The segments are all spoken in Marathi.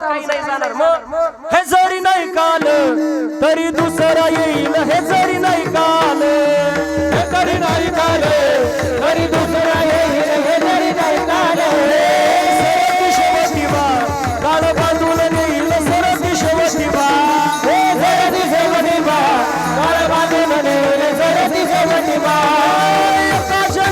Ay, no, no, no,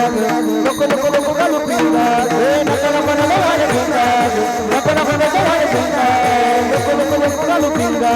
लोक लोक लोक गल पींदा ए नकल मन वार पींदा नकल मन वार पींदा लोक लोक लोक गल पींदा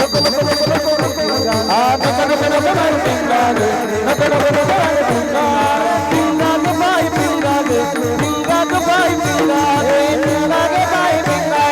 लोक लोक लोक लोक पींदा आ नकल मन वार पींदा नकल मन वार पींदा पींदा दुबई पींदा पींदा दुबई पींदा पींदा दुबई पींदा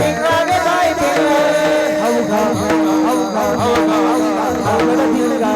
पींदा दुबई पींदा हौगा हौगा हौगा हौगा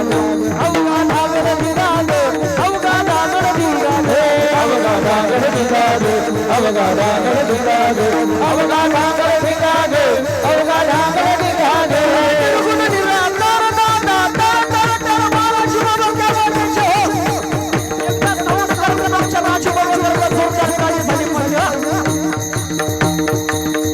हौगा Avogadro, Avogadro.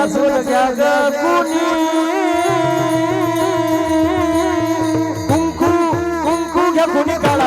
That's what I got.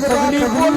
सगली गुलाम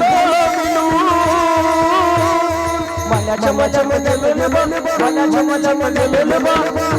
मला चम चम दलल मला चम चम दलल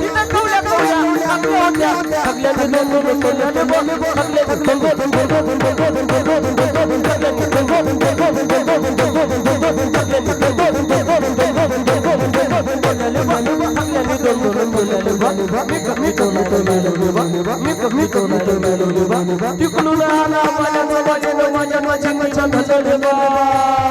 तिनं कवल्या कवल्या आपल्या होत्या सगल्या दिलं सगल्या दिलं सगल्या दिलं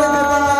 Bye.